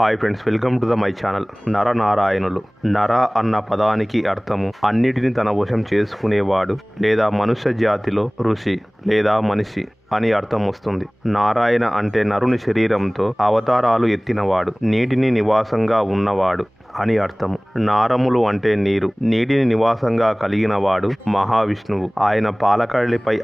Hi friends welcome to the my channel నరనారాయణులు నర అన్న పదానికి అర్థము అన్నిటిని తన వశం చేసుకునేవాడు లేదా మనుష్య జాతిలో ఋషి లేదా మనిషి అని అర్థం వస్తుంది. నారాయణ అంటే నరుని శరీరంతో అవతారాలు ఎత్తినవాడు. నీటిని నివాసంగా ఉన్నవాడు. అని అర్థం నారములు అంటే నీరు. నీటిని నివాసంగా కలిగిన వాడు మహావిష్ణువు. ఆయన పాలకళ్ళిపై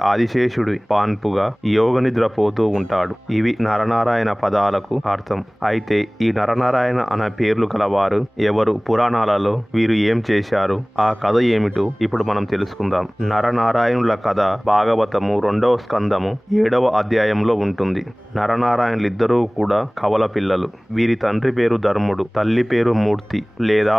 ఆదిశేషుడి పాన్పుగా యోగనిద్ర పోతూ ఉంటాడు. ఇవి నరనారాయణ పదాలకు అర్థం. అయితే ఈ నరనారాయణ అనే పేర్లు కలవారు ఎవరు? పురాణాలలో వీరు ఏం చేశారు? ఆ కథ ఏమిటో ఇప్పుడు మనం తెలుసుకుందాం. నరనారాయణుల కథ భాగవతము రెండవ స్కందము ఏడవ అధ్యాయంలో ఉంటుంది. నరనారాయణులిద్దరూ కూడా కవల పిల్లలు. వీరి తండ్రి పేరు ధర్ముడు. తల్లి పేరు మూర్తి. లేదా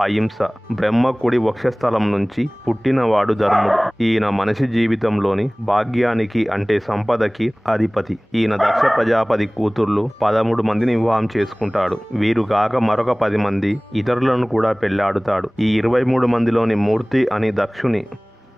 అహింస బ్రహ్మ కుడి వక్షస్థలం నుంచి పుట్టినవాడు ధర్ముడు. ఈయన మనిషి జీవితంలోని భాగ్యానికి అంటే సంపదకి అధిపతి. ఈయన దక్ష ప్రజాపతి కూతుర్లు పదమూడు మందిని వివాహం చేసుకుంటాడు. వీరు కాక మరొక పది మంది ఇతరులను కూడా పెళ్ళాడుతాడు. ఈ ఇరవై మూడు మందిలోని మూర్తి అని దక్షుని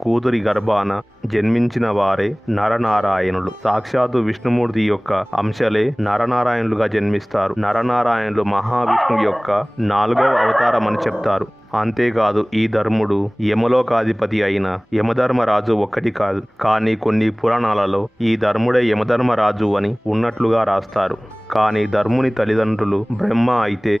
కూతురి గర్భాన జన్మించిన వారే నరనారాయణులు. సాక్షాత్తు విష్ణుమూర్తి యొక్క అంశలే నరనారాయణులుగా జన్మిస్తారు. నరనారాయణులు మహావిష్ణువు యొక్క నాలుగవ అవతారం అని చెప్తారు. అంతేకాదు ఈ ధర్ముడు యమలోకాధిపతి అయిన యమధర్మరాజు ఒక్కటి కాదు. కానీ కొన్ని పురాణాలలో ఈ ధర్ముడే యమధర్మరాజు అని ఉన్నట్లుగా రాస్తారు. కానీ ధర్ముని తల్లిదండ్రులు బ్రహ్మ అయితే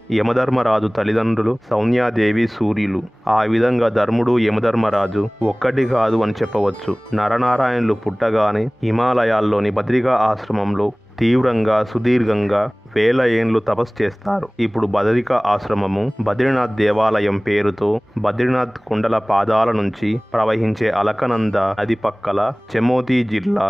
యమధర్మరాజు తల్లిదండ్రులు సౌన్యాదేవి సూర్యులు. ఆ విధంగా ధర్ముడు యమధర్మరాజు ఒక్కటి కాదు అని చెప్పవచ్చు. నరనారాయణులు పుట్టగానే హిమాలయాల్లోని బద్రికా ఆశ్రమంలో తీవ్రంగా సుదీర్ఘంగా వేల ఏండ్లు తపస్సు చేస్తారు. ఇప్పుడు బదరిక ఆశ్రమము బద్రీనాథ్ దేవాలయం పేరుతో బద్రీనాథ్ కుండల పాదాల నుంచి ప్రవహించే అలకనంద నది పక్కల చెమోతి జిల్లా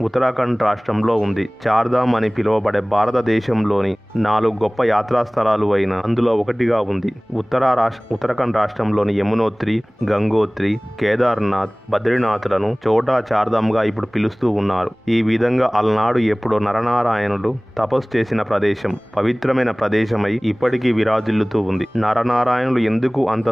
ఉత్తరాఖండ్ రాష్ట్రంలో ఉంది. చార్ధామ్ అని పిలువబడే భారతదేశంలోని నాలుగు గొప్ప యాత్రా స్థలాలు అయిన అందులో ఒకటిగా ఉంది. ఉత్తరా రాష్ట్ర ఉత్తరాఖండ్ రాష్ట్రంలోని యమునోత్రి గంగోత్రి కేదార్నాథ్ బద్రీనాథ్లను చోటా చార్ధామ్గా ఇప్పుడు పిలుస్తూ ఉన్నారు. ఈ విధంగా అలనాడు ఎప్పుడో నరనారాయణులు తపస్సు చేసిన ప్రదేశం. పవిత్రమైన ప్రదేశమై ఇప్పటికీ విరాజిల్లుతూ ఉంది. నరనారాయణులు ఎందుకు అంత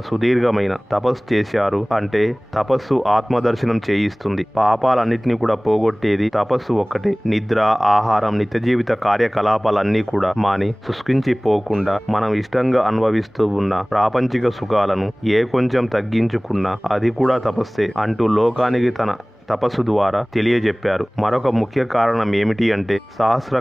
సుదీర్ఘమైన తపస్సు చేశారు అంటే తపస్సు ఆత్మదర్శనం చేయిస్తుంది. పాపాలన్నింటినీ కూడా పోగొట్టేది తపస్సు ఒక్కటే. నిద్ర ఆహారం నిత్య జీవిత కార్యకలాపాలన్నీ కూడా మాని శుష్కించి పోకుండా మనం ఇష్టంగా అనుభవిస్తూ ఉన్న ప్రాపంచిక సుఖాలను ఏ కొంచెం తగ్గించుకున్నా అది కూడా తపస్సే అంటూ లోకానికి తన తపస్సు ద్వారా తెలియజెప్పారు. మరొక ముఖ్య కారణం ఏమిటి అంటే సహస్ర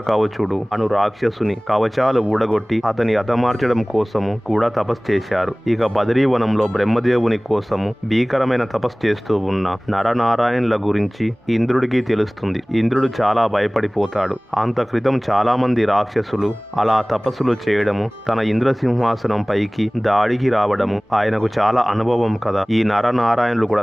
కవచుడు అను రాక్షసుని కవచాలు ఊడగొట్టి అతని హతమార్చడం కోసము కూడా తపస్సు చేశారు. ఇక బదరీవనంలో బ్రహ్మదేవుని కోసము భీకరమైన తపస్సు చేస్తూ ఉన్న నరనారాయణుల గురించి ఇంద్రుడికి తెలుస్తుంది. ఇంద్రుడు చాలా భయపడిపోతాడు. అంత క్రితం చాలా మంది రాక్షసులు అలా తపస్సులు చేయడము తన ఇంద్రసింహాసనం పైకి దాడికి రావడము ఆయనకు చాలా అనుభవం కదా. ఈ నరనారాయణులు కూడా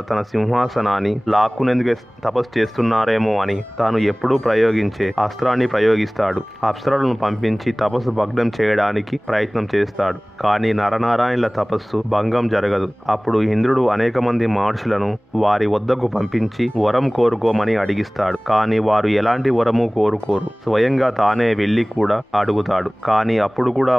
తన సింహాసనాన్ని లాక్కునేందుకు తపస్సు చేస్తున్నారేమో అని తాను ఎప్పుడూ ప్రయోగించే అస్త్రాన్ని ప్రయోగిస్తాడు. అప్సరలను పంపించి తపస్సు భగ్నం చేయడానికి ప్రయత్నం చేస్తాడు. కానీ నరనారాయణుల తపస్సు భంగం జరగదు. అప్పుడు ఇంద్రుడు అనేక మంది మహర్షులను వారి వద్దకు పంపించి వరం కోరుకోమని అడిగిస్తాడు. కానీ వారు ఎలాంటి వరము కోరుకోరు. స్వయంగా తానే వెళ్ళి కూడా అడుగుతాడు. కానీ అప్పుడు కూడా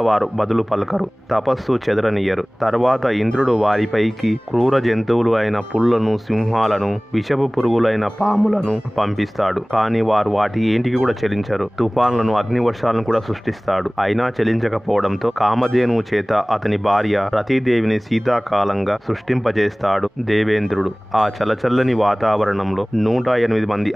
వారు బదులు పలకరు. తపస్సు చెదరనియ్యరు తర్వాత ఇంద్రుడు వారిపైకి క్రూర జంతువులు అయిన పుల్లను సింహాలను విషపు పురుగులైన పాములను పంపిస్తాడు. కానీ వారు వాటి ఏంటికి కూడా చెలించరు. తుఫాన్లను అగ్నివర్షాలను కూడా సృష్టిస్తాడు. అయినా చెలించకపోవడంతో కామధేనువు చేత అతని భార్య రతీదేవిని శీతాకాలంగా సృష్టింపజేస్తాడు దేవేంద్రుడు. ఆ చలచల్లని వాతావరణంలో నూట ఎనిమిది మంది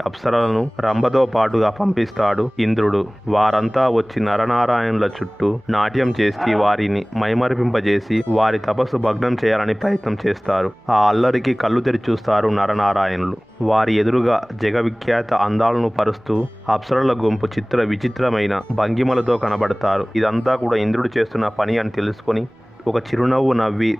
అప్సరలను రంభతో పాటుగా పంపిస్తాడు ఇంద్రుడు. వారంతా వచ్చి నరనారాయణుల చుట్టూ నాట్యం చేసి వారిని మైమరిపింపజేసి వారి తపస్సు భగ్నం చేయాలని ప్రయత్నం చేస్తారు. ఆ అల్లరికి కళ్ళు తెరిచూస్తారు నరనారాయణులు. వారి ఎదురుగా జగవిఖ్యాత అందాలను పరుస్తూ అప్సరల గుంపు చిత్ర విచిత్రమైన భంగిమలతో కనబడతారు. ఇదంతా కూడా ఇంద్రుడు చేస్తున్న పని అని తెలుసుకొని ఒక చిరునవ్వు నవ్వి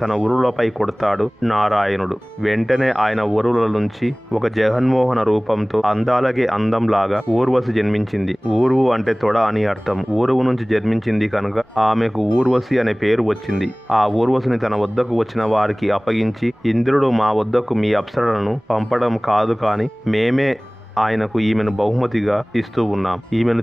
తన ఉరులపై కొడతాడు నారాయణుడు. వెంటనే ఆయన ఉరుల నుంచి ఒక జగన్మోహన రూపంతో అందాలకి అందంలాగా ఊర్వశి జన్మించింది. ఊరువు అంటే తొడ అని అర్థం. ఊరువు నుంచి జన్మించింది కనుక ఆమెకు ఊర్వశి అనే పేరు వచ్చింది. ఆ ఊర్వశిని తన వద్దకు వచ్చిన వారికి అప్పగించి ఇంద్రుడు మా వద్దకు మీ అప్సరలను పంపడం కాదు కాని మేమే ఆయనకు ఈమెను బహుమతిగా ఇస్తూ ఉన్నాం. ఈమెను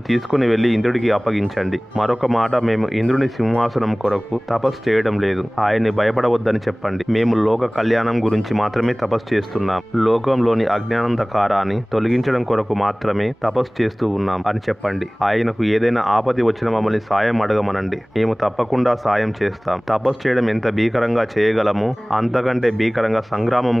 తీసుకుని వెళ్ళి ఇంద్రుడికి అప్పగించండి. మరొక మాట మేము ఇంద్రుని సింహాసనం కొరకు తపస్సు చేయడం లేదు. ఆయన్ని భయపడవద్దని చెప్పండి. మేము లోక కళ్యాణం గురించి మాత్రమే తపస్సు చేస్తున్నాం. లోకంలోని అజ్ఞానంధకారాన్ని తొలగించడం కొరకు మాత్రమే తపస్సు చేస్తూ ఉన్నాం అని చెప్పండి. ఆయనకు ఏదైనా ఆపది వచ్చిన మమ్మల్ని సాయం అడగమనండి. మేము తప్పకుండా సాయం చేస్తాం. తపస్సు చేయడం ఎంత భీకరంగా చేయగలమో? అంతకంటే భీకరంగా సంగ్రామం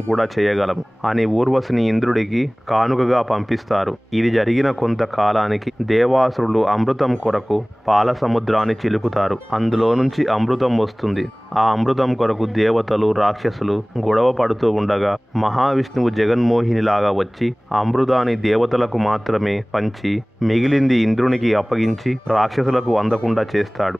కూడా చేయగలము. అని ఊర్వశిని ఇంద్రుడికి కానుకగా పంపిస్తారు. ఇది జరిగిన కొంత కాలానికి దేవాసురులు అమృతం కొరకు పాల సముద్రాన్ని చిలుకుతారు. అందులో నుంచి అమృతం వస్తుంది. ఆ అమృతం కొరకు దేవతలు రాక్షసులు గొడవ పడుతూ ఉండగా మహావిష్ణువు జగన్మోహినిలాగా వచ్చి అమృతాన్ని దేవతలకు మాత్రమే పంచి మిగిలింది ఇంద్రునికి అప్పగించి రాక్షసులకు అందకుండా చేస్తాడు.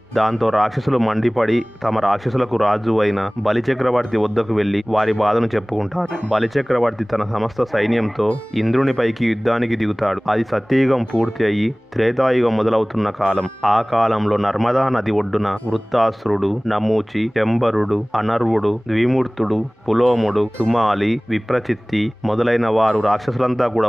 దాంతో రాక్షసులు మండిపడి తమ రాక్షసులకు రాజు అయిన బలిచక్రవర్తి వద్దకు వెళ్ళి వారి బాధను చెప్పుకుంటారు. బలిచక్రవర్తి తన సమస్త సైన్యంతో ఇంద్రునిపైకి యుద్ధానికి దిగుతాడు. అది సత్యయుగం పూర్తి అయ్యి త్రేతాయుగం మొదలవుతున్న కాలం. ఆ కాలంలో నర్మదా నది ఒడ్డున వృత్తాసురుడు నమూచి శంబరుడు అనర్వుడు ద్విమూర్తుడు పులోముడు సుమాలి విప్రచిత్తి మొదలైన వారు రాక్షసులంతా కూడా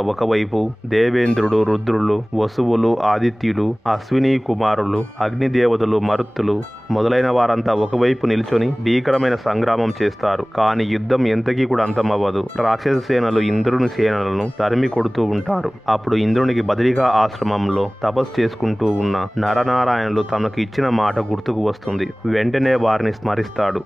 ఒకవైపు దేవేంద్రుడు రుద్రులు వసువులు ఆదిత్యులు అశ్విని కుమారులు అగ్నిదేవతలు మరుత్తులు మొదలైన వారంతా ఒకవైపు నిల్చొని భీకరమైన సంగ్రామం చేస్తారు. కానీ యుద్ధం ఎంతకీ కూడా అంతమవ్వదు. రాక్షస సేనలు ఇంద్రుని సేనలను తరిమి కొడుతూ ఉంటారు. అప్పుడు ఇంద్రునికి బదిరిగా ఆశ్రమంలో తపస్సు చేసుకుంటూ ఉన్న నరనారాయణులు తనకు ఇచ్చిన మాట గుర్తుకు వస్తుంది. వెంటనే వారిని సంహరిస్తాడు.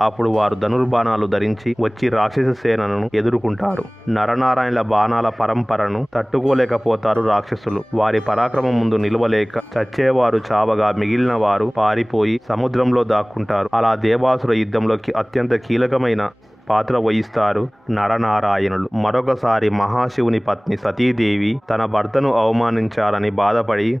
అప్పుడు వారు ధనుర్బాణాలు ధరించి వచ్చి రాక్షస సేనను ఎదుర్కొంటారు. నరనారాయణల బాణాల పరంపరను తట్టుకోలేకపోతారు రాక్షసులు. వారి పరాక్రమం ముందు నిలవలేక చచ్చేవారు చావగా మిగిలిన వారు పారిపోయి సముద్రంలో దాక్కుంటారు. అలా దేవాసుర యుద్ధంలోకి అత్యంత కీలకమైన పాత్ర వహిస్తారు నరనారాయణులు. మరొకసారి మహాశివుని పత్ని సతీదేవి తన భర్తను అవమానించాలని బాధపడి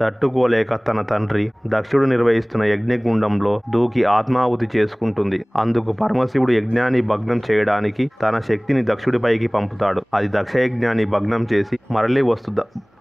తట్టుకోలేక తన తండ్రి దక్షుడు నిర్వహిస్తున్న యజ్ఞగుండంలో దూకి ఆత్మాహుతి చేసుకుంటుంది. అందుకు పరమశివుడు యజ్ఞాన్ని భగ్నం చేయడానికి తన శక్తిని దక్షుడిపైకి పంపుతాడు. అది దక్షయజ్ఞాన్ని భగ్నం చేసి మరలి వస్తుంద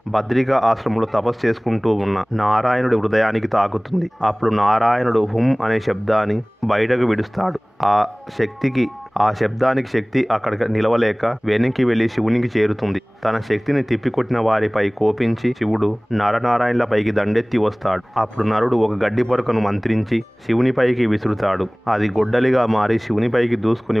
భద్రికా ఆశ్రమంలో తపస్సు చేసుకుంటూ ఉన్న నారాయణుడి హృదయానికి తాకుతుంది. అప్పుడు నారాయణుడు హుం అనే శబ్దాన్ని బయటకు విడుస్తాడు. ఆ శక్తికి ఆ శబ్దానికి శక్తి అక్కడ నిలవలేక వెనక్కి వెళ్ళి శివునికి చేరుతుంది. తన శక్తిని తిప్పికొట్టిన వారిపై కోపించి శివుడు నరనారాయణలపైకి దండెత్తి వస్తాడు. అప్పుడు నరుడు ఒక గడ్డి పొరకను మంత్రించి శివునిపైకి విసురుతాడు. అది గొడ్డలిగా మారి శివునిపైకి దూసుకుని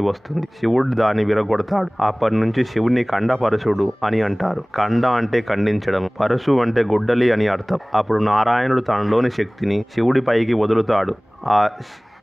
వస్తుంది. శివుడు దాన్ని విరగొడతాడు. అప్పటి నుంచి శివుని కండ పరశుడు అని అంటారు. కండ అంటే ఖండించడం పరశు అంటే గొడ్డలి అని అర్థం. అప్పుడు నారాయణుడు తనలోని శక్తిని శివుడిపైకి వదులుతాడు. ఆ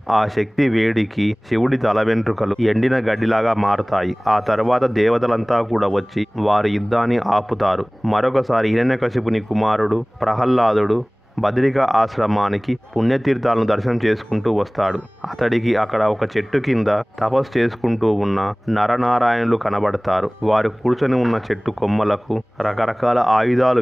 ఆ శక్తి వేడికి శివుడి తల వెంట్రుకలు ఎండిన గడ్డిలాగా మారుతాయి. ఆ తర్వాత దేవతలంతా కూడా వచ్చి వారి యుద్ధాన్ని ఆపుతారు. మరొకసారి హిరణ్యకశిపుని కుమారుడు ప్రహ్లాదుడు బద్రిక ఆశ్రమానికి పుణ్యతీర్థాలను దర్శనం చేసుకుంటూ వస్తాడు. అతడికి అక్కడ ఒక చెట్టు కింద తపస్సు చేసుకుంటూ ఉన్న నరనారాయణులు కనబడతారు. వారు కూర్చొని ఉన్న చెట్టు కొమ్మలకు రకరకాల ఆయుధాలు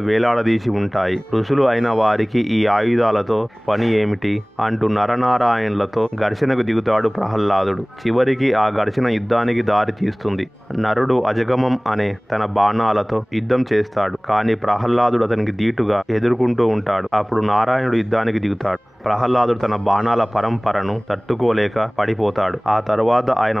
వేలాడదీసి ఉంటాయి. ఋషులు అయిన వారికి ఈ ఆయుధాలతో పని ఏమిటి? అంటూ నరనారాయణులతో ఘర్షణకు దిగుతాడు ప్రహ్లాదుడు. చివరికి ఆ ఘర్షణ యుద్ధానికి దారి తీస్తుంది. నరుడు అజగమం అనే తన బాణాలతో యుద్ధం చేస్తాడు. కానీ ప్రహ్లాదుడు అతనికి దీటుగా ఎదుర్కొంటూ ఉంటాడు. అప్పుడు నారాయణుడు యుద్ధానికి దిగుతాడు. ప్రహ్లాదుడు తన బాణాల పరంపరను తట్టుకోలేక పడిపోతాడు. ఆ తరువాత ఆయన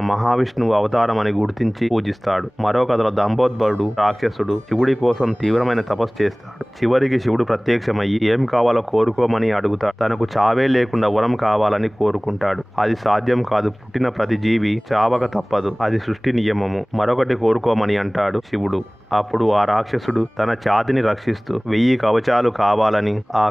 మహావిష్ణువు అవతారం అని గుర్తించి పూజిస్తాడు. మరో కథలో దంబోద్భరుడు రాక్షసుడు శివుడి కోసం తీవ్రమైన తపస్సు చేస్తాడు. చివరికి శివుడు ప్రత్యక్షమయ్యి ఏం కావాలో కోరుకోమని అడుగుతాడు. తనకు చావే లేకుండా వరం కావాలని కోరుకుంటాడు. అది సాధ్యం కాదు. పుట్టిన ప్రతి జీవి చావక తప్పదు. అది సృష్టి నియమము. మరొకటి కోరుకోమని అంటాడు శివుడు. అప్పుడు ఆ రాక్షసుడు తన ఛాతిని రక్షిస్తూ వెయ్యి కవచాలు కావాలని ఆ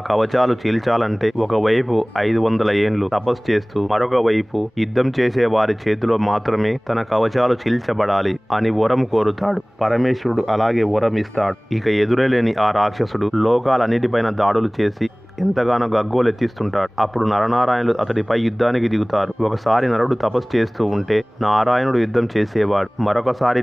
కవచాలు చీల్చాలంటే ఒకవైపు వైపు ఐదు వందల ఏండ్లు తపస్సు చేస్తూ మరొక వైపు యుద్ధం చేసే వారి చేతిలో మాత్రమే తన కవచాలు చీల్చబడాలి అని వరం కోరుతాడు. పరమేశ్వరుడు అలాగే వరం ఇస్తాడు. ఇక ఎదురలేని ఆ రాక్షసుడు లోకాలన్నిటిపైన దాడులు చేసి ఎంతగానో గగ్గోలెత్తిస్తుంటాడు అప్పుడు నరనారాయణులు అతడిపై యుద్ధానికి దిగుతారు. ఒకసారి నరుడు తపస్సు చేస్తూ ఉంటే నారాయణుడు యుద్ధం చేసేవాడు. మరొకసారి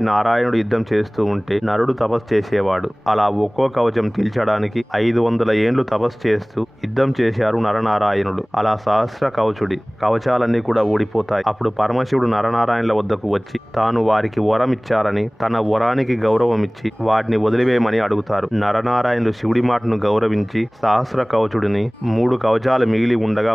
నారాయణుడు యుద్ధం చేస్తూ ఉంటే నరుడు తపస్సు చేసేవాడు. అలా ఒక్కో కవచం తీల్చడానికి ఐదు వందల ఏండ్లు తపస్సు చేస్తూ యుద్ధం చేశారు నరనారాయణుడు. అలా సహస్ర కవచుడి కవచాలన్నీ కూడా ఊడిపోతాయి. అప్పుడు పరమశివుడు నరనారాయణుల వద్దకు వచ్చి తాను వారికి వరం ఇచ్చారని తన వరానికి గౌరవం ఇచ్చి వాటిని వదిలివేయమని అడుగుతారు. నరనారాయణులు శివుడి మాటను గౌరవించి సహస్ర కవచుడు కౌచుడిని మూడు కవచాలు మిగిలి ఉండగా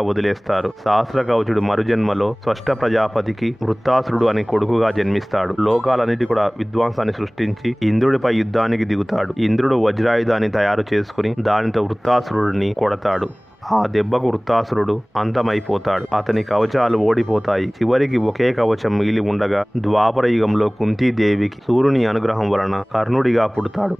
వదిలేస్తారు. శాస్త్ర కవచుడు మరుజన్మలో స్పష్ట ప్రజాపతికి వృత్తాసురుడు అని కొడుకుగా జన్మిస్తాడు. లోకాలన్నిటి కూడా విద్వాంసాన్ని సృష్టించి ఇంద్రుడిపై యుద్ధానికి దిగుతాడు. ఇంద్రుడు వజ్రాయుధాన్ని తయారు చేసుకుని దానితో వృత్తాసురుడిని కొడతాడు. ఆ దెబ్బకు వృత్తాసురుడు అంతమైపోతాడు. అతని కవచాలు ఓడిపోతాయి. చివరికి ఒకే కవచం మిగిలి ఉండగా ద్వాపర యుగంలో కుంతీదేవికి సూర్యుని అనుగ్రహం వలన కర్ణుడిగా పుడతాడు.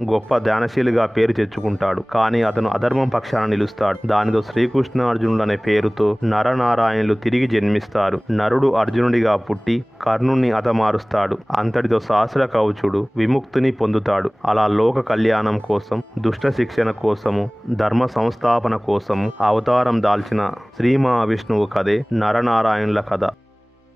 గొప్ప ధ్యానశీలిగా పేరు తెచ్చుకుంటాడు. కానీ అతను అధర్మం పక్షాన నిలుస్తాడు. దానితో శ్రీకృష్ణార్జునుడు అనే పేరుతో నరనారాయణులు తిరిగి జన్మిస్తారు. నరుడు అర్జునుడిగా పుట్టి కర్ణుణ్ణి అతమారుస్తాడు అంతటితో శాస్త్ర కవచుడు విముక్తిని పొందుతాడు. అలా లోక కళ్యాణం కోసం దుష్ట శిక్షణ కోసము ధర్మ సంస్థాపన కోసము అవతారం దాల్చిన శ్రీ మహావిష్ణువు కథే నరనారాయణుల కథ.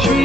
Sri